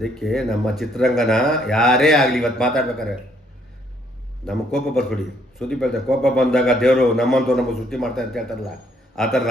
ಅದಕ್ಕೆ ನಮ್ಮ ಚಿತ್ರರಂಗನ ಯಾರೇ ಆಗಲಿ ಇವತ್ತು ಮಾತಾಡ್ಬೇಕಾರೆ ನಮಗೆ ಕೋಪ ಬರ್ಬಿಡಿ ಸುದೀಪ್ ಹೇಳ್ತಾರೆ, ಕೋಪ ಬಂದಾಗ ದೇವರು ನಮ್ಮಂತೂ ನಮ್ಮ ಸೃಷ್ಟಿ ಮಾಡ್ತಾರೆ ಅಂತ ಹೇಳ್ತಾರಲ್ಲ, ಆ ಥರ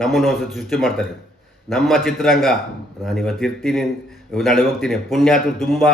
ನಮ್ಮನ್ನು ಒಂದ್ಸತಿ ಸೃಷ್ಟಿ ಮಾಡ್ತಾರೆ. ನಮ್ಮ ಚಿತ್ರರಂಗ, ನಾನು ಇವತ್ತು ಇರ್ತೀನಿ, ನಾಳೆ ಹೋಗ್ತೀನಿ. ಪುಣ್ಯಾತರು ತುಂಬ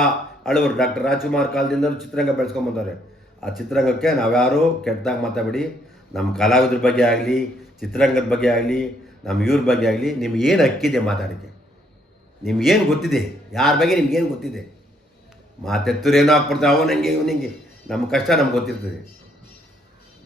ಅಳವರು. ಡಾಕ್ಟರ್ ರಾಜ್ಕುಮಾರ್ ಕಾಲದಿಂದ ಚಿತ್ರರಂಗ ಬೆಳೆಸ್ಕೊಂಬಂದವ್ರೆ ಆ ಚಿತ್ರರಂಗಕ್ಕೆ ನಾವ್ಯಾರು ಕೆಟ್ಟದಾಗ ಮಾತಾಡಬೇಡಿ. ನಮ್ಮ ಕಲಾವಿದ್ರ ಬಗ್ಗೆ ಆಗಲಿ, ಚಿತ್ರರಂಗದ ಬಗ್ಗೆ ಆಗಲಿ ನಮ್ಮ ಇವ್ರ ಬಗ್ಗೆ ಆಗಲಿ ನಿಮ್ಗೆ ಏನು ಹಕ್ಕಿದೆ ಮಾತಾಡೋಕ್ಕೆ? ನಿಮ್ಗೇನು ಗೊತ್ತಿದೆ? ಯಾರ ಬಗ್ಗೆ ನಿಮಗೇನು ಗೊತ್ತಿದೆ? ಮಾತೆತ್ತರೇನೋ ಹಾಕ್ಬಿಡ್ತಾರೆ ಅವನಂಗೆ ಹಿಂಗೆ ನಮ್ಮ ಕಷ್ಟ ನಮ್ಗೆ ಗೊತ್ತಿರ್ತದೆ.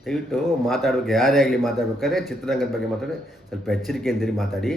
ದಯವಿಟ್ಟು ಮಾತಾಡಬೇಕು, ಯಾರೇ ಆಗಲಿ ಮಾತಾಡ್ಬೇಕಾದ್ರೆ ಚಿತ್ರರಂಗದ ಬಗ್ಗೆ ಮಾತಾಡಿ, ಸ್ವಲ್ಪ ಎಚ್ಚರಿಕೆಯಿಂದಿರಿ ಮಾತಾಡಿ.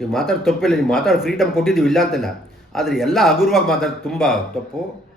ನೀವು ಮಾತಾಡೋ ತಪ್ಪಿಲ್ಲ, ನೀವು ಮಾತಾಡೋ ಫ್ರೀಡಮ್ ಕೊಟ್ಟಿದ್ದೀವಿ, ಇಲ್ಲ ಅಂತಲ್ಲ. ಆದರೆ ಎಲ್ಲ ಹಗುರವಾಗಿ ಮಾತಾಡೋದು ತುಂಬ ತಪ್ಪು.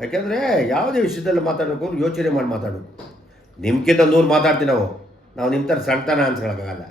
ಯಾಕೆಂದರೆ ಯಾವುದೇ ವಿಷಯದಲ್ಲಿ ಮಾತಾಡಬೇಕು ಯೋಚನೆ ಮಾಡಿ ಮಾತಾಡೋದು. ನಿಮ್ಗಿಂತ ನೂರು ಮಾತಾಡ್ತೀವಿ ನಾವು. ನಾವು ನಿಮ್ಮ ಥರ ಸಣ್ಣತನ ಅನ್ಸ್ಕೊಳಕ್ಕಾಗಲ್ಲ.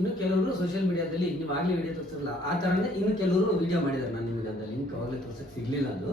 ಇನ್ನು ಕೆಲವರು ಸೋಷಿಯಲ್ ಮೀಡಿಯಾದಲ್ಲಿ ನೀವು ಆಗ್ಲೇ ವಿಡಿಯೋ ತೋರಿಸಿರಲ್ಲ ಆ ಥರನೇ ಇನ್ನು ಕೆಲವರು ವಿಡಿಯೋ ಮಾಡಿದ್ದಾರೆ ನಾನು ನಿಮಗೆ ಅದನ್ನ ಲಿಂಕ್ ಅವಾಗಲೇ ತೋರ್ಸಕ್ಕೆ ಸಿಗ್ಲಿಲ್ಲ ಅದು.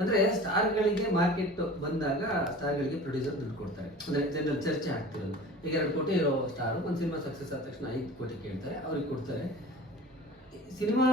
ಅಂದ್ರೆ ಸ್ಟಾರ್ಗಳಿಗೆ ಮಾರ್ಕೆಟ್ ಬಂದಾಗ ಸ್ಟಾರ್ಗಳಿಗೆ ಪ್ರೊಡ್ಯೂಸರ್ ದುಡ್ಡು ಕೊಡ್ತಾರೆ. ಅಂದ್ರೆ ಜನರಲ್ ಚರ್ಚೆ ಆಗ್ತಿರೋದು. ಈಗ ಎರಡು ಕೋಟಿ ಇರೋ ಸ್ಟಾರ್ ಒಂದು ಸಿನಿಮಾ ಸಕ್ಸಸ್ ಆದ ತಕ್ಷಣ ಐದು ಕೋಟಿ ಕೇಳ್ತಾರೆ, ಅವ್ರಿಗೆ ಕೊಡ್ತಾರೆ. ಸಿನಿಮಾ,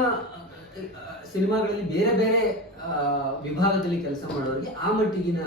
ಸಿನಿಮಾಗಳಲ್ಲಿ ಬೇರೆ ಬೇರೆ ವಿಭಾಗದಲ್ಲಿ ಕೆಲಸ ಮಾಡೋರಿಗೆ ಆ ಮಟ್ಟಿಗಿನ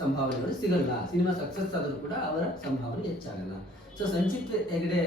ಸಂಭಾವನೆಗಳು ಸಿಗಲ್ಲ. ಸಿನಿಮಾ ಸಕ್ಸಸ್ ಆದರೂ ಕೂಡ ಅವರ ಸಂಭಾವನೆ ಹೆಚ್ಚಾಗಲ್ಲ. ಸೊ ಸಂಚಿತ್ ಹೆಗಡೆ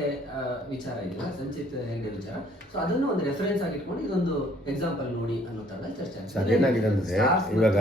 ವಿಚಾರ ಇದೆಯಲ್ಲ ಸಂಚಿತ್ ಹೆಗಡೆ ವಿಚಾರ. ಸೊ ಅದನ್ನು ಒಂದು ರೆಫರೆನ್ಸ್ ಆಗಿ ಇಟ್ಕೊಂಡು ಇದೊಂದು ಎಕ್ಸಾಂಪಲ್ ನೋಡಿ ಅನ್ನೋ ಥರ ಚರ್ಚೆ ಆಗ್ತದೆ. ಸರ್ ಏನಾಗಿದೆ ಅಂದರೆ Stars ಇವಾಗ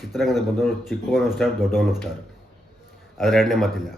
ಚಿತ್ರರಂಗದ ಬಂದವರು ಚಿಕ್ಕವನು ಸ್ಟಾರ್ ದೊಡ್ಡವನು ಸ್ಟಾರ್ ಅದರ ಎರಡನೇ ಮಾತಿಲ್ಲ.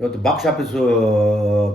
ಇವತ್ತು ಬಾಕ್ಸ್ ಆಫೀಸು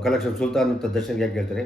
ಕಲೆಕ್ಷನ್ ಸುಲ್ತಾನ್ ಅಂತ ದರ್ಶನ್ಗೆ ಯಾಕೆ ಹೇಳ್ತಾರೆ?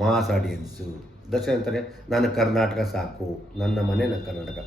ಮಾಸ್ ಆಡಿಯನ್ಸು ದರ್ಶನ್ ಅಂತಾರೆ ನಾನು ಕರ್ನಾಟಕ ಸಾಕು. ನನ್ನ ಮನೆ ನನ್ನ ಕರ್ನಾಟಕ.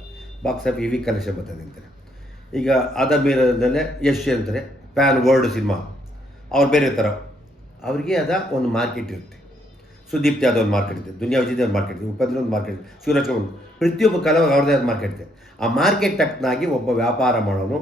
ಬಾಕ್ಸ್ ಆಫೀಸ್ ಇವಿ ಕಲೆಕ್ಷನ್ ಬರ್ತದೆ ಅಂತಾರೆ. ಈಗ ಅದ ಮೇಲದಲ್ಲೇ ಯಶ್ ಅಂತಾರೆ ಪ್ಯಾನ್ ವರ್ಲ್ಡ್ ಸಿನಿಮಾ ಅವ್ರು ಬೇರೆ ಥರ ಅವ್ರಿಗೆ ಅದ ಒಂದು ಮಾರ್ಕೆಟ್ ಇರುತ್ತೆ. ಸುದೀಪ್ ಯಾವ್ದು ಒಂದು ಮಾರ್ಕೆಟ್ ಇದೆ ದುನಿಯಾ ವಿಜಯ್ ಒಂದು ಮಾರ್ಕೆಟ್ ಇದೆ ಉಪೇಂದ್ರ ಒಂದು ಮಾರ್ಕೆಟ್ ಇದೆ ಶಿವರಾಜ್ ಒಂದು, ಪ್ರತಿಯೊಬ್ಬ ಕಲಾವಿದ ಅವ್ರದ್ದೇ ಒಂದು ಮಾರ್ಕೆಟ್ ಇದೆ. ಆ ಮಾರ್ಕೆಟ್ ತಕ್ಕನಾಗಿ ಒಬ್ಬ ವ್ಯಾಪಾರ ಮಾಡೋನು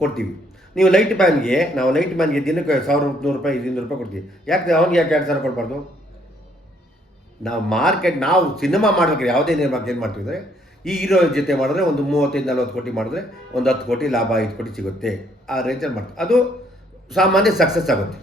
ಕೊಡ್ತೀವಿ. ನೀವು ಲೈಟ್ ಮ್ಯಾನ್ಗೆ ನಾವು ಲೈಟ್ ಮ್ಯಾನ್ಗೆ ದಿನಕ್ಕೆ ಸಾವಿರ ನೂರು ರೂಪಾಯಿ ಇನ್ನೂರು ರೂಪಾಯಿ ಕೊಡ್ತೀವಿ. ಯಾಕೆ ಅವ್ನಿಗೆ ಯಾಕೆ ಎರಡು ಸಾವಿರ ಕೊಡಬಾರ್ದು? ನಾವು ಮಾರ್ಕೆಟ್ ನಾವು ಸಿನಿಮಾ ಮಾಡ್ಬೇಕಾದ್ರೆ ಯಾವುದೇ ನಿರ್ಮಾಣ ಏನು ಮಾಡ್ತೀವಿ ಅಂದರೆ, ಈ ಹೀರೋ ಜೊತೆ ಮಾಡಿದ್ರೆ ಒಂದು ಮೂವತ್ತೈದು ನಲ್ವತ್ತು ಕೋಟಿ ಮಾಡಿದ್ರೆ ಒಂದು ಹತ್ತು ಕೋಟಿ ಲಾಭ, ಐದು ಕೋಟಿ ಸಿಗುತ್ತೆ. ಆ ರೇಂಜಲ್ಲಿ ಮಾಡ್ತೀವಿ. ಅದು ಸಾಮಾನ್ಯ ಸಕ್ಸಸ್ ಆಗುತ್ತೆ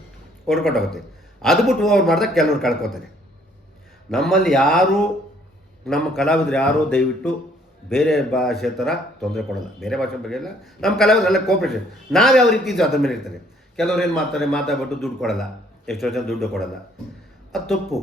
ವರ್ಕೌಟ್ ಆಗುತ್ತೆ ಅದು ಬಿಟ್ಟು ಓವರ್ ಮಾಡಿದಾಗ ಕೆಲವ್ರು ಕಳ್ಕೊತಾರೆ. ನಮ್ಮಲ್ಲಿ ಯಾರು, ನಮ್ಮ ಕಲಾವಿದರು ಯಾರು ದಯವಿಟ್ಟು ಬೇರೆ ಭಾಷೆ ಥರ ತೊಂದರೆ ಕೊಡೋಲ್ಲ. ಬೇರೆ ಭಾಷೆ ಬಗ್ಗೆ ಇಲ್ಲ. ನಮ್ಮ ಕಲಾವಿದರೆಲ್ಲ ಕೋಪ್ರೇಷನ್ ನಾವು ಯಾವ ರೀತಿ ಇದ್ದು ಅದ್ರ ಮೇಲೆ ಇರ್ತಾರೆ. ಕೆಲವ್ರು ಏನು ಮಾಡ್ತಾರೆ, ಮಾತಾಡ್ಬಿಟ್ಟು ದುಡ್ಡು ಕೊಡಲ್ಲ. ಎಷ್ಟೋ ಜನ ದುಡ್ಡು ಕೊಡಲ್ಲ. ಅದು ತಪ್ಪು.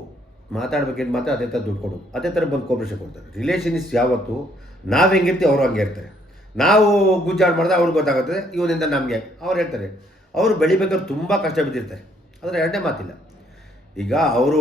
ಮಾತಾಡ್ಬೇಕೇನು ಮಾತ್ರ ಅದೇ ಥರ ದುಡ್ಡು ಕೊಡು. ಅದೇ ಥರ ಬಂದು ಕೋಪ್ರೇಷನ್ ಕೊಡ್ತಾರೆ. ರಿಲೇಷನ್ಸ್ ಯಾವತ್ತು? ನಾವು ಹೆಂಗಿರ್ತೀವಿ, ಅವರು ಹಂಗೆ ಇರ್ತಾರೆ. ನಾವು ಗುಜ್ಜಾಡ್ ಮಾಡಿದ್ರೆ ಅವ್ರಿಗೆ ಗೊತ್ತಾಗುತ್ತೆ, ಇವನಿಂದ ನಮಗೆ. ಅವ್ರು ಹೇಳ್ತಾರೆ ಅವರು ಬೆಳಿಬೇಕಾದ್ರೆ ತುಂಬ ಕಷ್ಟ ಬಿದ್ದಿರ್ತಾರೆ ಆದರೆ ಎರಡನೇ ಮಾತಿಲ್ಲ. ಈಗ ಅವರು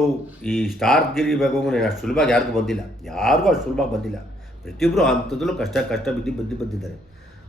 ಈ ಸ್ಟಾರ್ ಗಿರಿ ಬೇಕು ಅಷ್ಟು ಸುಲಭವಾಗಿ ಯಾರಿಗೂ ಬಂದಿಲ್ಲ. ಯಾರಿಗೂ ಅಷ್ಟು ಸುಲಭ ಬಂದಿಲ್ಲ. ಪ್ರತಿಯೊಬ್ಬರು ಅಂಥದ್ರಲ್ಲೂ ಕಷ್ಟ ಕಷ್ಟ ಬಿದ್ದು ಬಿದ್ದು ಬಂದಿದ್ದಾರೆ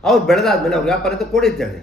ಅವ್ರು ಬೆಳೆದಾದ್ಮೇಲೆ ಅವ್ರು ವ್ಯಾಪಾರ ಅಂತ ಕೊಡಿದ್ದಾರೆ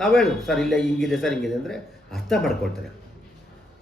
ನಾವು ಹೇಳು ಸರ್, ಇಲ್ಲ ಹಿಂಗಿದೆ, ಸರ್, ಹಿಂಗಿದೆ ಅಂದರೆ ಅರ್ಥ ಮಾಡ್ಕೊಳ್ತಾರೆ.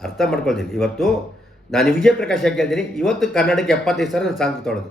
ಅರ್ಥ ಮಾಡ್ಕೊಳ್ತೀನಿ. ಇವತ್ತು ನಾನು ವಿಜಯ್ ಪ್ರಕಾಶ್ ಯಾಕೆ ಹೇಳ್ತೀನಿ ಇವತ್ತು ಕನ್ನಡಕ್ಕೆ ಎಪ್ಪತ್ತೈದು ಸಾವಿರ ನಾನು ಸಾಂಗ್ ತೊಗೊಳೋದು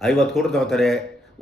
ಐವತ್ತು ಕೋಟಿ ತೊಗೋತಾರೆ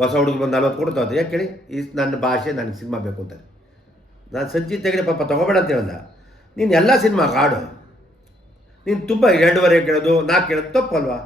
ಹೊಸ ಹುಡುಗರು ಬಂದು ನಲ್ವತ್ತು ಕೋಟಿ ತೊಗೋತಾರೆ ಯಾಕೆ ಹೇಳಿ ಈ ನನ್ನ ಭಾಷೆ, ನನಗೆ ಸಿನಿಮಾ ಬೇಕು ಅಂತಾರೆ. ನಾನು ಸಂಜೆ ತೆಗೆದು ಪಾಪ ತೊಗೋಬೇಡ ಅಂತ ಹೇಳ್ದ. ನೀನು ಎಲ್ಲ ಸಿನಿಮಾ ಹಾಡು ನೀನು ತುಂಬ ಎರಡೂವರೆ ಕೇಳೋದು, ನಾಲ್ಕು ಕೇಳೋದು ತಪ್ಪಲ್ವಾ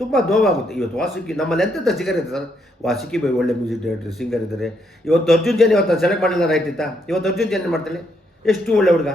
ತುಂಬ ನೋವಾಗುತ್ತೆ. ಇವತ್ತು ವಾಸುಕಿ, ನಮ್ಮಲ್ಲಿ ಎಂತೆಂಥ ಸಿಂಗರ್ ಇದೆ ಸರ್? ವಾಸುಕಿ ಬೈ ಒಳ್ಳೆ ಮ್ಯೂಸಿಕ್ ಡೈರೆಕ್ಟರ್ ಸಿಂಗರ್ ಇದ್ದಾರೆ. ಇವತ್ತು ಅರ್ಜುನ್ ಜನ್ ಇವತ್ತು ಸೆಲೆಕ್ಟ್ ಮಾಡಿಲ್ಲ ಆಯ್ತಿತ್ತಾ ಇವತ್ತು ಅರ್ಜುನ್ ಜನ್ ಮಾಡ್ತಾನೆ? ಎಷ್ಟು ಒಳ್ಳೆ ಹುಡುಗ?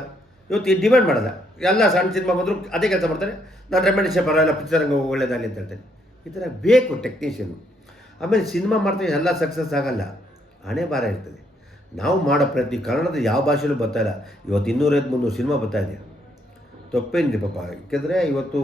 ಇವತ್ತು ಈ ಡಿಮ್ಯಾಂಡ್ ಮಾಡಲ್ಲ. ಎಲ್ಲ ಸಣ್ಣ ಸಿನಿಮಾ ಬಂದರೂ ಅದೇ ಕೆಲಸ ಮಾಡ್ತಾರೆ. ನಾನು ರೆಮೆಂಡೇಶ ಪರವಾಗಿಲ್ಲ ಪಿಕ್ಚರಂಗ ಒಳ್ಳೇದಾಗಲಿ ಅಂತ ಹೇಳ್ತೇನೆ. ಈ ಥರ ಬೇಕು ಟೆಕ್ನಿಷಿಯನು ಆಮೇಲೆ ಸಿನಿಮಾ ಮಾಡ್ತೀವಿ ಎಲ್ಲ ಸಕ್ಸಸ್ ಆಗಲ್ಲ. ಹಣೆ ಭಾರ ಇರ್ತದೆ. ನಾವು ಮಾಡೋ ಪ್ರತಿ ಕನ್ನಡದ ಯಾವ ಭಾಷೆಯಲ್ಲೂ ಬರ್ತಾ ಇಲ್ಲ. ಇವತ್ತು ಇನ್ನೂರೈದು ಮುನ್ನೂರು ಸಿನಿಮಾ ಬರ್ತಾ ಇದೆ. ತಪ್ಪೇನಿದೆ ಪಾಪ. ಯಾಕೆಂದರೆ ಇವತ್ತು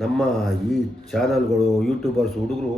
ನಮ್ಮ ಈ ಚಾನಲ್ಗಳು, ಯೂಟ್ಯೂಬರ್ಸ್, ಹುಡುಗರು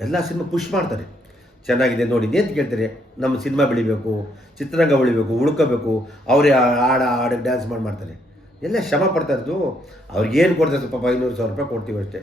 ಎಲ್ಲ ಸಿನಿಮಾ ಪುಷ್ ಮಾಡ್ತಾರೆ. ಚೆನ್ನಾಗಿದೆ ನೋಡಿ ಅಂತ ಕೇಳ್ತಾರೆ. ನಮ್ಮ ಸಿನಿಮಾ ಬೆಳಿಬೇಕು, ಚಿತ್ರರಂಗ ಬೆಳಿಬೇಕು, ಹುಡ್ಕೋಬೇಕು. ಅವರೇ ಹಾಡ ಆಡ ಡ್ಯಾನ್ಸ್ ಮಾಡಿ ಮಾಡ್ತಾರೆ. ಎಲ್ಲ ಶ್ರಮ ಪಡ್ತಾ ಇರೋದು ಅವ್ರಿಗೇನು ಕೊಡ್ತಾರೆ ಪಾಪ ಐನೂರು ಸಾವಿರ ರೂಪಾಯಿ ಕೊಡ್ತೀವಿ ಅಷ್ಟೇ.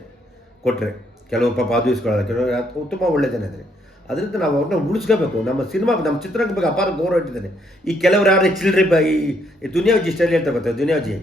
ಕೊಟ್ಟರೆ ಕೆಲವು ಪಾಪ ಅದು ಇಸ್ಕೊಳ್ಳೋಲ್ಲ. ಕೆಲವರು ತುಂಬ ಒಳ್ಳೆ ಜನ ಇದ್ದಾರೆ ಅದರಿಂದ ನಾವು ಅವ್ರನ್ನ ಉಳಿಸ್ಕೋಬೇಕು. ನಮ್ಮ ಸಿನಿಮಾ, ನಮ್ಮ ಚಿತ್ರರಂಗ ಬಗ್ಗೆ ಅಪಾರ ಗೌರವ ಇಟ್ಟಿದ್ದಾರೆ ಈ ಕೆಲವರು ಯಾರು ಚಿಲ್ಡ್ರಿ ಈ ದುನಿಯಾವಜಿ ಸ್ಟೈಲ್ ಹೇಳ್ತಾ ಬರ್ತಾರೆ ದುನಿಯಾಜಿ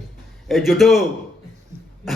ಏ ಜುಟು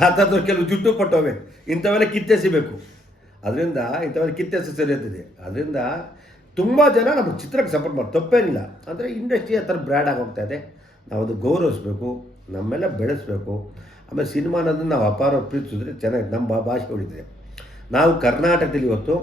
ಆ ಥರದ್ದು ಕೆಲವು ಜುಟ್ಟು ಕೊಟ್ಟವೆ ಇಂಥವೆಲ್ಲ ಕಿತ್ತೆಸಿಬೇಕು. ಅದರಿಂದ ಇಂಥವೆಲ್ಲ ಕಿತ್ತೆಸ ಸರಿ ಇರ್ತದೆ ಅದರಿಂದ ತುಂಬ ಜನ ನಮ್ಮ ಚಿತ್ರಕ್ಕೆ ಸಪೋರ್ಟ್ ಮಾಡಿ ತಪ್ಪೇನಿಲ್ಲ. ಅಂದರೆ ಇಂಡಸ್ಟ್ರಿ ಆ ಥರ ಬ್ರ್ಯಾಡ್ ಆಗೋಗ್ತಾ ಇದೆ. ನಾವು ಅದು ಗೌರವಿಸ್ಬೇಕು. ನಮ್ಮೆಲ್ಲ ಬೆಳೆಸಬೇಕು. ಆಮೇಲೆ ಸಿನಿಮಾ ಅನ್ನೋದನ್ನು ನಾವು ಅಪಾರ ಪ್ರೀತಿಸಿದ್ರೆ ಚೆನ್ನಾಗಿ ನಮ್ಮ ಭಾಷೆ ಉಳಿದಿದೆ ನಾವು ಕರ್ನಾಟಕದಲ್ಲಿ ಇವತ್ತು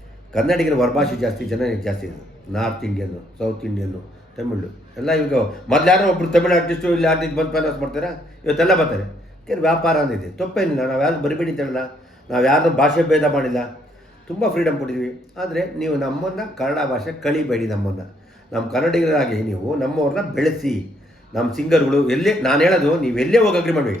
ಕನ್ನಡಿಗರ ಹೊರಭಾಷೆ ಜಾಸ್ತಿ ಜನ ಜಾಸ್ತಿ ಇದೆ. North Indian south Indian Tamil ಎಲ್ಲ ಈಗ ಮೊದಲು ಯಾರೋ ಒಬ್ಬರು ತಮಿಳು ಆರ್ಟಿಸ್ಟು ಇಲ್ಲಿ ಆರ್ಟಿಸ್ಟ್ ಬಂದು ಫೈನಾನ್ಸ್ ಮಾಡ್ತಾರೆ? ಇವತ್ತೆಲ್ಲ ಬರ್ತಾರೆ. ಕೆಲವು ವ್ಯಾಪಾರ ಅಂದಿದೆ. ತಪ್ಪೇನಿಲ್ಲ. ನಾವು ಯಾರು ಬರಿಬೇಡಿ ಅಂತ ಹೇಳಲ್ಲ. ನಾವು ಯಾರನ್ನೂ ಭಾಷೆ ಭೇದ ಮಾಡಿಲ್ಲ. ತುಂಬ ಫ್ರೀಡಮ್ ಕೊಟ್ಟಿದ್ವಿ. ಆದರೆ ನೀವು ನಮ್ಮನ್ನು ಕನ್ನಡ ಭಾಷೆ ಕಳಿಬೇಡಿ ನಮ್ಮನ್ನು. ನಮ್ಮ ಕನ್ನಡಿಗರಾಗಿ ನೀವು ನಮ್ಮವ್ರನ್ನ ಬೆಳೆಸಿ. ನಮ್ಮ ಸಿಂಗರ್ಗಳು ಎಲ್ಲೇ, ನಾನು ಹೇಳೋದು ನೀವು ಎಲ್ಲೇ ಹೋಗಿ ಅಗ್ರಿ ಮಾಡಬೇಡಿ.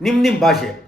ನಿಮ್ಮ ನಿಮ್ಮ ಭಾಷೆ.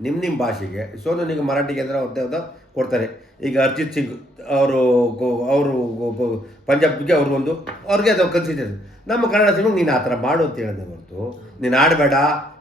ನಿಮ್ಮ ನಿಮ್ಮ ಭಾಷೆಗೆ ಸೋನು ನಿಮಗೆ ಮರಾಠಿಗೆ ಅಂದರೆ ಅವ್ರದ್ದು ಕೊಡ್ತಾರೆ. ಈಗ ಅರ್ಜಿತ್ ಸಿಂಗ್ ಅವರು ಅವರು ಪಂಜಾಬ್ಗೆ ಅವ್ರಿಗೆ ಒಂದು ಅವ್ರಿಗೆ ಅದು ಕನ್ಸಿಡರ್ ನಮ್ಮ ಕನ್ನಡ ಸಿನಿಮಾಗೆ ನೀನು ಆ ಥರ ಮಾಡು ಅಂತ ಹೇಳಿದೆ ಹೊರತು. ನೀನು ಆಡಬೇಡ,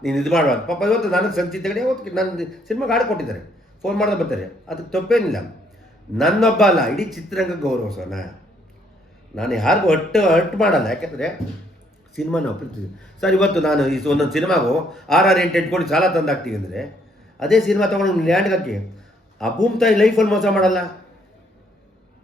ನೀನು ಇದು ಮಾಡಬೇಡ. ಪಾಪ ಇವತ್ತು ನನಗೆ ಸಂಚಿತ ಕಡೆ ಇವತ್ತು ನನ್ನ ಸಿನಿಮಾಗೆ ಹಾಡು ಕೊಟ್ಟಿದ್ದಾರೆ ಫೋನ್ ಮಾಡಿದ್ರೆ ಬರ್ತಾರೆ. ಅದಕ್ಕೆ ತಪ್ಪೇನಿಲ್ಲ. ನನ್ನೊಬ್ಬ ಅಲ್ಲ, ಇಡೀ ಚಿತ್ರರಂಗ ಗೌರವಿಸೋಣ ನಾನು ಯಾರಿಗೂ ಅಟ್ಟು ಅಟ್ಟು ಮಾಡಲ್ಲ. ಯಾಕೆಂದರೆ ಸಿನಿಮಾನ ನಾವು ಪ್ರೀತಿಸಿ ಸರ್, ಇವತ್ತು ನಾನು ಈ ಒಂದೊಂದು ಸಿನಿಮಾಗೂ ಆರ್ ಆರ್ ಎಂಟು ಎಂಟು ಕೋಟಿ ಸಾಲ ತಂದಾಕ್ತೀವಿ ಅಂದರೆ, ಅದೇ ಸಿನಿಮಾ ತೊಗೊಂಡು ಲ್ಯಾಂಡ್ಗೆ ಹಾಕಿ ಆ ಭೂಮ್ ತಾಯಿ ಲೈಫಲ್ಲಿ ಮೋಸ ಮಾಡಲ್ಲ.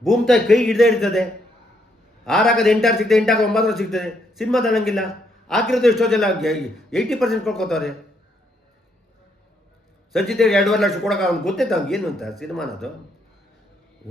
ಭೂಮ್ ತಾಯಿ ಕೈ ಹಿಡ್ದೇ ಇರ್ತದೆ. ಆರು ಹಾಕೋದು ಎಂಟಾರು ಸಿಗ್ತದೆ ಎಂಟಾಗ ಒಂಬತ್ತರ ಒಂಬತ್ತು ಸಿಗ್ತದೆ. ಸಿನಿಮಾ ತಾಳಂಗಿಲ್ಲ ಆಗಿರೋದು ಎಷ್ಟೋ ಜನ ಏಯ್ಟಿ ಪರ್ಸೆಂಟ್ ಕೊಡ್ಕೋತಾರೆ. ಸಂಚಿತೆಗೆ ಎರಡೂವರೆ ಲಕ್ಷ ಕೊಡೋಕೆ ಅವ್ನು ಗೊತ್ತಿತ್ತು ಅವ್ನಿಗೆ ಏನು ಅಂತ ಸಿನಿಮಾನದು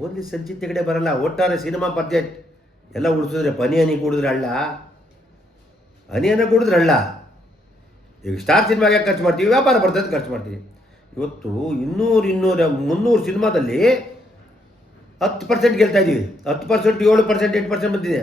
ಓನ್ಲಿ ಸಂಚಿತೆ ಕಡೆ ಬರಲ್ಲ, ಒಟ್ಟಾರೆ ಸಿನಿಮಾ ಬಜೆಟ್ ಎಲ್ಲ ಉಳಿಸಿದ್ರೆ ಪನಿ ಹನಿ ಕುಡಿದ್ರೆ ಅಲ್ಲ ಹನಿಯನ್ನು ಕೂಡಿದ್ರೆ ಅಲ್ಲ ಈಗ ಸ್ಟಾರ್ ಸಿನಿಮಾಗೆ ಖರ್ಚು ಮಾಡ್ತೀವಿ? ವ್ಯಾಪಾರ ಬರ್ತದೆ ಖರ್ಚು ಮಾಡ್ತೀವಿ. ಇವತ್ತು ಇನ್ನೂರು ಇನ್ನೂರ ಮುನ್ನೂರು ಸಿನಿಮಾದಲ್ಲಿ ಹತ್ತು ಪರ್ಸೆಂಟ್ ಗೆಲ್ತಾ ಇದ್ದೀವಿ ಹತ್ತು ಪರ್ಸೆಂಟ್ ಏಳು ಪರ್ಸೆಂಟ್ ಎಂಟು ಪರ್ಸೆಂಟ್ ಬಂದಿದೆ.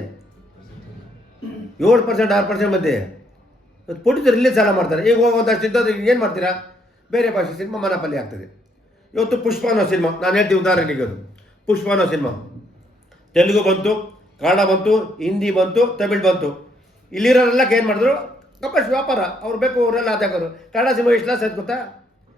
ಏಳು ಪರ್ಸೆಂಟ್ ಆರು ಪರ್ಸೆಂಟ್ ಬಂದಿದೆ. ಪುಟಿದ್ರು ಇಲ್ಲೇ ಸಾಲ ಮಾಡ್ತಾರೆ. ಈಗ ಹೋಗುವಂಥ ಇದ್ದದ್ದು ಏನು ಮಾಡ್ತೀರಾ? ಬೇರೆ ಭಾಷೆ ಸಿನಿಮಾ ಮನಪಲ್ಲಿ ಆಗ್ತದೆ. ಇವತ್ತು ಪುಷ್ಪ ಅನ್ನೋ ಸಿನಿಮಾ, ನಾನು ಹೇಳ್ತೀನಿ ಉದಾಹರಣೆಗೆ ಅದು ಪುಷ್ಪ ಅನ್ನೋ ಸಿನಿಮಾ. ತೆಲುಗು ಬಂತು, ಕನ್ನಡ ಬಂತು, ಹಿಂದಿ ಬಂತು, ತಮಿಳ್ ಬಂತು. ಇಲ್ಲಿರೋರೆಲ್ಲ ಏನು ಮಾಡಿದ್ರು? ಕಪ್ಪಷ್ಟು ವ್ಯಾಪಾರ. ಅವ್ರು ಬೇಕು, ಅವರೆಲ್ಲ ಅದಾಗೋರು ಕನ್ನಡ ಸಿನಿಮಾ ಇಷ್ಟ ಲಾಸ್ ಗೊತ್ತಾ?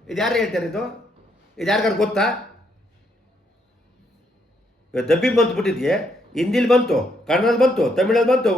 ಇದು ಯಾರು ಹೇಳ್ತಾರೆ ಇದು? ಇದು ಯಾರಿಗಾರು ಗೊತ್ತಾ ದಬ್ಬಿ ಬಂತು ಬಿಟ್ಟಿದ್ಯೆ ಹಿಂದಿಲಿ ಬಂತು, ಕನ್ನಡದಲ್ಲಿ ಬಂತು, ತಮಿಳಲ್ಲಿ ಬಂತು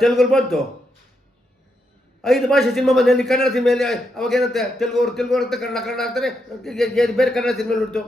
ತೆಲುಗಲ್ಲಿ ಬಂತು. ಐದು ಭಾಷೆ ಸಿನಿಮಾ ಬಂದಲ್ಲಿ ಕನ್ನಡ ಸಿನಿಮೆಯಲ್ಲಿ ಅವಾಗ ಏನಂತೆ, ತೆಲುಗು ಅವ್ರು ತೆಲುಗು ಅಂತ ಕನ್ನಡ ಕನ್ನಡ ಈಗ ಬೇರೆ ಕನ್ನಡ ಸಿನಿಮಾ ಬಿಡ್ತು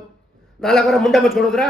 ನಾಲ್ಕು ವಾರ ಮುಂಡ ಮುಚ್ಕೊಂಡೋದ್ರಾ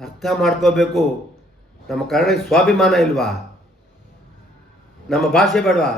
ಅರ್ಥ ಮಾಡ್ಕೋಬೇಕು. ನಮ್ಮ ಕನ್ನಡ ಸ್ವಾಭಿಮಾನ ಇಲ್ವಾ? ನಮ್ಮ ಭಾಷೆ ಬೇಡವಾ?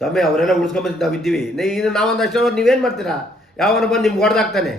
ಸಮಯ ಅವರೆಲ್ಲ ಉಳಿಸ್ಕೊಂಬಂದು ನಾವು ಇದ್ದೀವಿ. ಇನ್ನು ನಾವೊಂದು ಅಷ್ಟು ನೀವೇನು ಮಾಡ್ತೀರಾ? ಯಾವನ ಬಂದು ನಿಮ್ಗೆ ಹೊಡೆದಾಗ್ತಾನೆ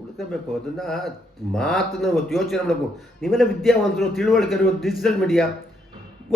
ಉಳ್ಕೋಬೇಕು ಅದನ್ನ ಮಾತನ್ನು ಇವತ್ತು ಯೋಚನೆ ಮಾಡಬೇಕು. ನೀವೆಲ್ಲ ವಿದ್ಯಾವಂತರು ತಿಳುವಳಿಕೆ ಡಿಜಿಟಲ್ ಮೀಡಿಯಾ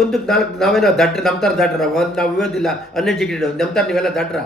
ಒಂದು ನಾಲ್ಕು, ನಾವೇನೋ ದಡ್ರ ನಮ್ಮ ಥರ ದಡ್ರ ಒಂದು ನಾವು ಇರೋದಿಲ್ಲ ಅನ್ಎಜುಕೇಟೆಡ್ ನಮ್ಮ ಥರ ನೀವೆಲ್ಲ ದಡ್ರ?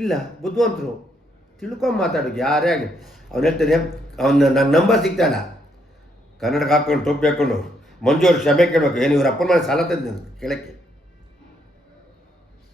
ಇಲ್ಲ, ಬುದ್ಧಿವಂತರು. ತಿಳ್ಕೊಂಡು ಮಾತಾಡೋದು ಯಾರೇ ಆಗಲಿ. ಅವ್ನು ಹೇಳ್ತಾನೆ, ಅವನ ನನ್ನ ನಂಬರ್ ಸಿಗ್ತಾ ಇಲ್ಲ. ಕನ್ನಡಕ್ಕೆ ಹಾಕ್ಕೊಂಡು, ಟೋಪಿ ಹಾಕ್ಕೊಂಡು. ಮಂಜು ಅವ್ರು ಕ್ಷಮೆ ಕೇಳಬೇಕು. ಏನು ಇವ್ರ ಅಪ್ಪನ ಮನೆ ಸಾಲ ತಂದಿದ್ದ ಕೇಳಕ್ಕೆ?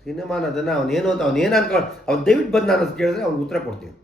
ಸಿನಿಮಾನ ಅದನ್ನು ಅವನೇನು ಅಂತ ಅವನೇನು ಅನ್ಕೊಂಡು ಅವ್ನು ದಯವಿಟ್ಟು ಬಂದು ನಾನು ಕೇಳಿದ್ರೆ ಅವ್ನಿಗೆ ಉತ್ತರ ಕೊಡ್ತೀನಿ.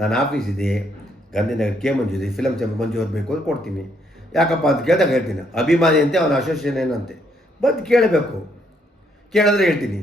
ನಾನು ಆಫೀಸ್ ಇದೆ, ಗಾಂಧಿನಗರ್ ಕೆ ಮಂಜು ಇದೆ ಫಿಲಮ್ ಚಾಂಬರ್ ಮಂಜೂರ್ ಬೇಕು ಅಂತ ಕೊಡ್ತೀನಿ. ಯಾಕಪ್ಪ ಅಂತ ಕೇಳಿದಾಗ ಹೇಳ್ತೀನಿ. ಅಭಿಮಾನಿ ಅಂತೆ, ಅವನ ಅಸೋಸಿಯೇಷನ್ ಏನಂತೆ ಬಂದು ಕೇಳಬೇಕು. ಕೇಳಿದ್ರೆ ಹೇಳ್ತೀನಿ.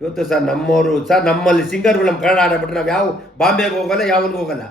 ಇವತ್ತು ಸರ್ ನಮ್ಮವರು ಸರ್ ನಮ್ಮಲ್ಲಿ ಸಿಂಗರ್ಗಳು ನಮ್ಮ ಕನ್ನಡ ಆಡಬಿಟ್ರೆ ನಾವು ಯಾವ ಬಾಂಬೆಗೆ ಹೋಗಲ್ಲ, ಯಾವನಿಗೂ ಹೋಗಲ್ಲ.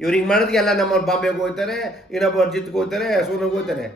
ಇವ್ರು ಹಿಂಗೆ ಮಾಡೋದಕ್ಕೆ ನಮ್ಮವ್ರು ಬಾಂಬೆಗೆ ಹೋಗ್ತಾರೆ ಇನ್ನೊಬ್ಬರು ಜಿತ್ಗೆ ಹೋಗ್ತಾರೆ, ಸೋನಿಗೆ ಹೋಗ್ತಾರೆ.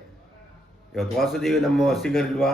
ಇವತ್ತು ವಾಸುದೇವಿ ನಮ್ಮ ಸಿಂಗರ್ ಇಲ್ವಾ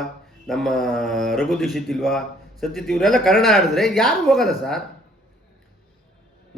ನಮ್ಮ ರಘು ದೀಕ್ಷಿತ್ ಇಲ್ವಾ ಸತ್ಯತ್ ಇವರೆಲ್ಲ ಕನ್ನಡ ಆಡಿದ್ರೆ ಯಾರು ಹೋಗಲ್ಲ ಸರ್?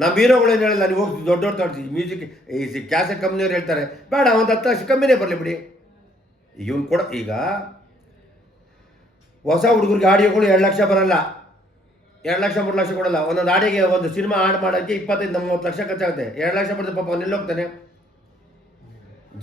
ನಮ್ಮ ಏನು ಹೇಳಲ್ಲ, ನೀವು ಹೋಗಿ ದೊಡ್ಡ ದೊಡ್ಡ ತಾಡ್ತೀವಿ ಮ್ಯೂಸಿಕ್, ಈ ಕ್ಯಾಸೆಟ್ ಕಂಪ್ನಿಯವ್ರು ಹೇಳ್ತಾರೆ, ಬೇಡ, ಒಂದು ಹತ್ತು ಲಕ್ಷ ಕಮ್ಮಿನೇ ಬರಲಿ ಬಿಡಿ. ಇವನು ಕೊಡ ಈಗ ಹೊಸ ಹುಡುಗರಿಗೆ ಆಡಿಯೋಗಳು ಎರಡು ಲಕ್ಷ ಬರಲ್ಲ. ಎರಡು ಲಕ್ಷ, ಮೂರು ಲಕ್ಷ ಕೊಡಲ್ಲ. ಒಂದೊಂದು ಆಡಿಗೆ ಒಂದು ಸಿನಿಮಾ ಆಡ್ ಮಾಡೋಕ್ಕೆ ಇಪ್ಪತ್ತೈದು, ಮೂವತ್ತು ಲಕ್ಷ ಖರ್ಚಾಗುತ್ತೆ. ಎರಡು ಲಕ್ಷ ಬರ್ತದೆ ಪಾಪ ಅವ್ನು ಹೋಗ್ತಾನೆ?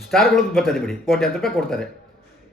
ಸ್ಟಾರ್ಗಳಿಗೆ ಬರ್ತದೆ ಬಿಡಿ ಕೋಟಿ ಹತ್ತು ರೂಪಾಯಿ ಕೊಡ್ತಾರೆ.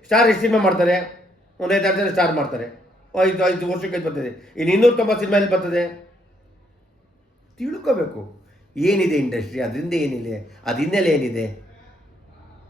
ಸ್ಟಾರ್ ಎಷ್ಟು ಸಿನಿಮಾ ಮಾಡ್ತಾರೆ? ಒಂದು ಐದಾರು ಜನ ಸ್ಟಾರ್ ಮಾಡ್ತಾರೆ. ಐದು ಐದು ವರ್ಷಕ್ಕೆ ಬರ್ತದೆ. ಇನ್ನು ಇನ್ನೂರು ತೊಂಬತ್ತು ಸಿನಿಮಾ ಎಲ್ಲಿ ಬರ್ತದೆ. ತಿಳ್ಕೋಬೇಕು. ಏನಿದೆ ಇಂಡಸ್ಟ್ರಿ? ಅದರಿಂದ ಏನಿದೆ? ಅದು ಹಿನ್ನೆಲೆ ಏನಿದೆ?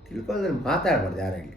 ತಿಳ್ಕೊಳ್ಳೋದ್ರೆ ಮಾತಾಡ್ಬಾರ್ದು ಯಾರಾಗಲಿ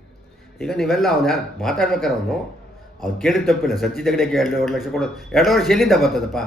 ಈಗ ನೀವೆಲ್ಲ ಅವನು ಯಾರು ಮಾತಾಡ್ಬೇಕಾರೆ ಅವನು, ಅವ್ನು ಕೇಳಿದ ತಪ್ಪಿಲ್ಲ. ಸಚಿ ತಗಡೆ ಎರಡು ಎರಡು ಲಕ್ಷ ಕೊಡೋದು ಎರಡು ವರ್ಷ ಎಲ್ಲಿಂದ ಬರ್ತದಪ್ಪ?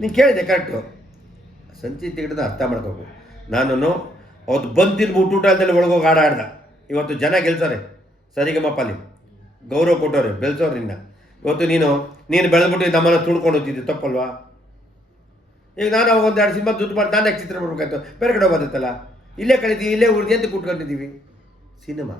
ನೀನು ಕೇಳಿದೆ, ಕರೆಕ್ಟು. ಸಂಚಿ ತೆಗೆದ ಅರ್ಥ ಮಾಡ್ಕೋಬೇಕು. ನಾನು ಅವತ್ತು ಬಂದಿದ್ದು ಅಲ್ದಲ್ಲಿ ಒಳಗೋಗಿ ಆಡಾಡ್ದ ಇವತ್ತು ಜನ ಗೆಲ್ಸೋರೆ ಸರಿಗಮ್ಮಪ್ಪಲ್ಲಿ ಗೌರವ ಕೊಟ್ಟವ್ರೆ ಬೆಳೆಸೋರು ನಿನ್ನ ಇವತ್ತು ನೀನು ನೀನು ಬೆಳೆದ್ಬಿಟ್ಟು ನಮ್ಮನ್ನು ತುಳ್ಕೊಂಡು ಹೋಗ್ತಿದ್ದೆ, ತಪ್ಪಲ್ವಾ? ಈಗ ನಾನು ಅವಾಗ ಒಂದು ಎರಡು ಸಿನಿಮಾ ದುಡ್ಡು ಮಾಡಿ, ನಾನೇ ಚಿತ್ರ ಬರ್ಬೇಕಾಯ್ತು. ಬೇರೆ ಕಡೆ ಬಂದಿತ್ತಲ್ಲ ಇಲ್ಲೇ ಕಳಿತೀವಿ ಇಲ್ಲೇ ಉಳಿದು ಅಂತ ಕುಟ್ಕೊಂಡಿದ್ದೀವಿ ಸಿನಿಮಾ.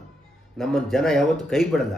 ನಮ್ಮ ಜನ ಯಾವತ್ತೂ ಕೈ ಬಿಡಲ್ಲ.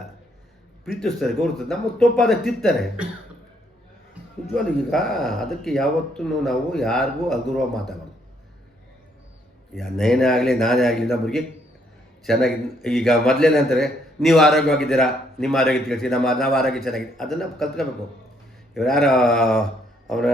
ಪ್ರೀತಿಸ್ತಾರೆ, ಗೌರವಿಸ್ತಾರೆ. ನಮ್ಮ ತಪ್ಪಾದ ತಿಂತಾರೆ. ನಿಜವಾಗ್ಲೂ ಈಗ ಅದಕ್ಕೆ ಯಾವತ್ತೂ ನಾವು ಯಾರಿಗೂ ಅಗೌರವ ಮಾತಾಡೋದು. ನೇನೇ ಆಗಲಿ, ನಾನೇ ಆಗಲಿ, ನಮಗೆ ಚೆನ್ನಾಗಿ, ಈಗ ಮೊದಲೇನೆ ಅಂತಾರೆ ನೀವು ಆರೋಗ್ಯವಾಗಿದ್ದೀರಾ? ನಿಮ್ಮ ಆರೋಗ್ಯ ತಿಳಿಸಿ ನಮ್ಮ ನಾವು ಆರೋಗ್ಯ ಚೆನ್ನಾಗಿದೆ ಅದನ್ನು ಕಲ್ತ್ಕೋಬೇಕು. ಇವ್ರು ಯಾರು? ಅವರ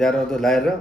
ಯಾರದು ಲಾಯರು?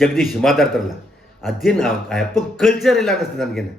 ಜಗದೀಶ್. ಮಾತಾಡ್ತಾರಲ್ಲ. ಅದೇನು ಆ ಅಪ್ಪ ಕಲ್ಚರ್ ಇಲ್ಲ ಅನ್ನಿಸ್ತದೆ ನನಗೇನು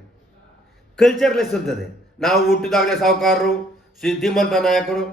ಕಲ್ಚರ್ಲೆಸ್ ಅಂತದೆ ನಾವು ಹುಟ್ಟಿದಾಗಲೇ ಸಾಹುಕಾರರು ಸಿದ್ಧಿಮಂತ ಧೀಮಂತ ನಾಯಕರು.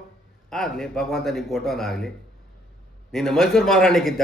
ಆಗಲಿ ಭಗವಂತ ನಿಂಗೆ ಕೊಟ್ಟವನಾಗಲಿ ನಿನ್ನ ಮೈಸೂರು ಮಹಾರಾಣಿಗಿಂತ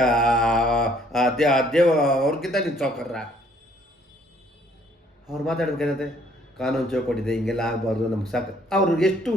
ದೇವ ಅವ್ರಿಗಿಂತ ನಿನ್ನ ಸೌಕರ್ಯ ಅವ್ರು ಮಾತಾಡ್ಬೇಕೇನಂತೆ? ಕಾನೂನು ಚೌಕಟ್ಟಿದೆ, ಹಿಂಗೆಲ್ಲ ಆಗಬಾರ್ದು, ನಮ್ಗೆ ಸಾಕು. ಅವರು ಎಷ್ಟು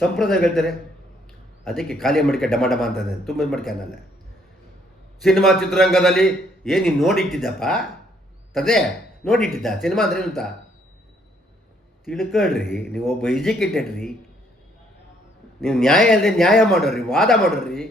ಸಂಪ್ರದಾಯ ಹೇಳ್ತಾರೆ? ಅದಕ್ಕೆ ಖಾಲಿ ಮಡಿಕೆ ಡಮ ಡಮ ಅಂತ ತುಂಬ ಮಡಿಕೆ ಅನ್ನಲ್ಲ ಸಿನಿಮಾ ಚಿತ್ರರಂಗದಲ್ಲಿ ಏನು ನೀನು ನೋಡಿಟ್ಟಿದ್ದಪ್ಪ? ತದೆ, ನೋಡಿಟ್ಟಿದ್ದ? ಸಿನಿಮಾ ಅಂದ್ರೆ ಅಂತ ತಿಳ್ಕೊಳ್ರಿ, ನೀವು ಒಬ್ಬ ಎಜುಕೇಟೆಡ್ ರೀ. ನೀವು ನ್ಯಾಯ ಅಲ್ಲದೆ ನ್ಯಾಯ ಮಾಡೋರಿ, ವಾದ ಮಾಡೋರಿ.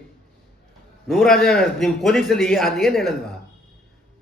ನೂರಾರು ಜನ ನಿಮ್ಮ ಪೊಲೀಸಲ್ಲಿ ಅದು ಏನು ಹೇಳಲ್ವಾ?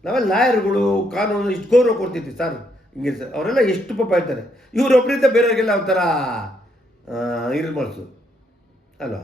ನಾವೆಲ್ಲ ಲಾಯರ್ಗಳು, ಕಾನೂನು, ಇಷ್ಟು ಗೌರವ ಕೊಡ್ತಿದ್ವಿ ಸರ್. ಹಿಂಗೆ ಅವರೆಲ್ಲ ಎಷ್ಟು ಪಾಪ ಹೇಳ್ತಾರೆ ಇವರೊಬ್ಬರಿಂದ ಬೇರೆಯವ್ರಿಗೆಲ್ಲ ಒಂಥರ ಇರು ಬಳಸು ಅಲ್ವಾ?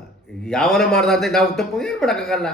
ಯಾವನ ಮಾಡ್ದ ಅಂತ ನಾವು ತಪ್ಪು, ಏನು ಮಾಡೋಕ್ಕಾಗಲ್ಲ.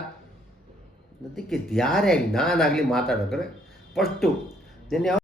ಅದಕ್ಕೆ ಯಾರೇ ಆಗಲಿ ನಾನಾಗಲಿ ಮಾತಾಡೋಕ್ರೆ ಫಸ್ಟು ನಾನು ಯಾವ